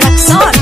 Raxon.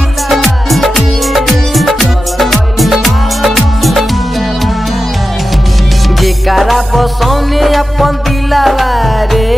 बसौने अपन दिलावा रे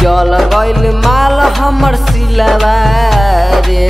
चल गइल माल हमर सिलावा रे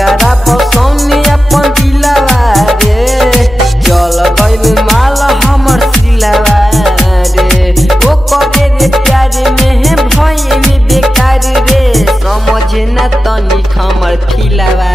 बसौने अपन दिलावा रे चल हमर सिलावा रे में भय बेकार रे। समझ न तनी हमर फिलावा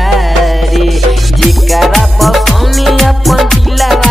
बसौनी अपन दिलावा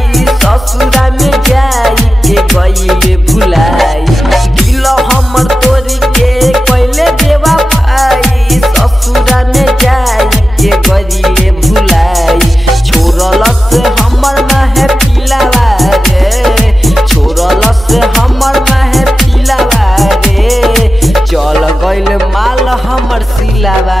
चल माल हमर सिलावा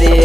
रे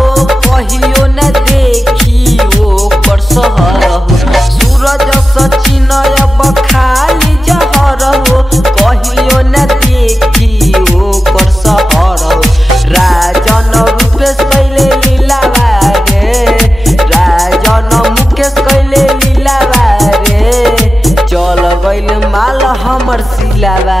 हमर सिलावा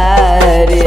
रे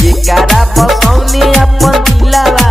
जिकारा पसौनी अपन दिलावा